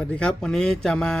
วัสดีครับ วันนี้จะมา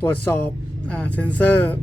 ตรวจสอบอเซนเซอร์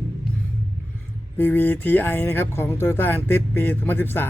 PVTi นะครับ ของ Toyota Antis ปี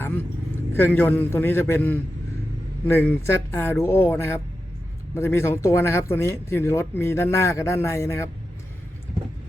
2013 เครื่องยนต์ตัวนี้จะเป็น 1 ZR Duo นะครับ มันจะมี 2 ตัวนะครับ ตัวนี้ที่อยู่ในรถมีด้านหน้ากับด้านในนะครับ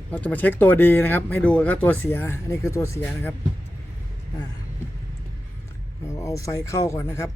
เราจะมาเช็คตัวดีนะครับ ให้ดูก็ตัวเสีย อันนี้คือตัวเสียนะครับเราเอาไฟเข้าก่อนนะครับ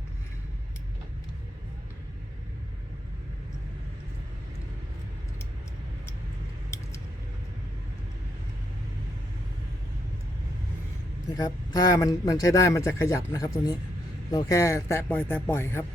นะครับ ถ้ามันมันใช้ได้มันจะขยับนะครับ ตัวนี้เราแค่แตะปล่อยแตะปล่อยครับ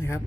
นะครับ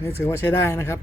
นี่ถือว่าใช้ได้นะครับ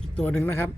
อีกตัวหนึ่งนะครับ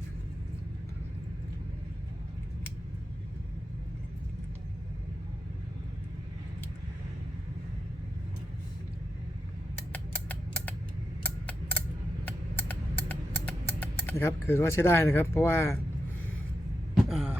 นะครับคือว่าใช้ได้นะครับ เพราะว่า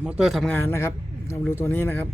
มอเตอร์ทำงานนะครับเราดูตัวนี้นะครับ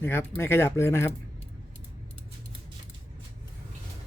นี่ครับ ไม่ขยับเลยนะครับ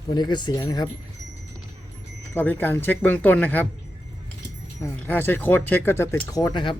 ตัวนี้คือเสียนะครับ ก็เป็นการเช็คเบื้องต้นนะครับ ถ้าใช้โค้ดเช็คก็จะติดโค้ดนะครับ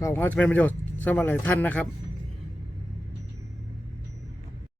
ก็หวังว่าจะเป็นประโยชน์สำหรับหลายท่านนะครับ